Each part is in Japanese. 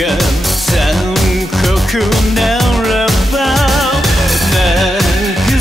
残酷ならば慰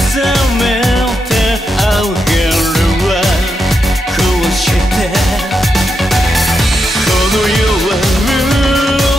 めてあげるわこうしてこの世はも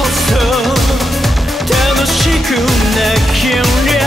っと楽しくなけりゃ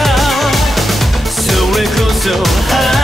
それこそ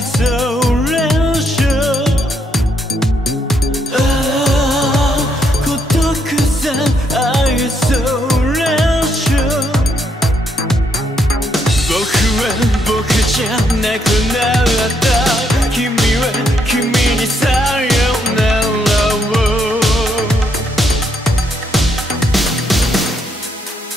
so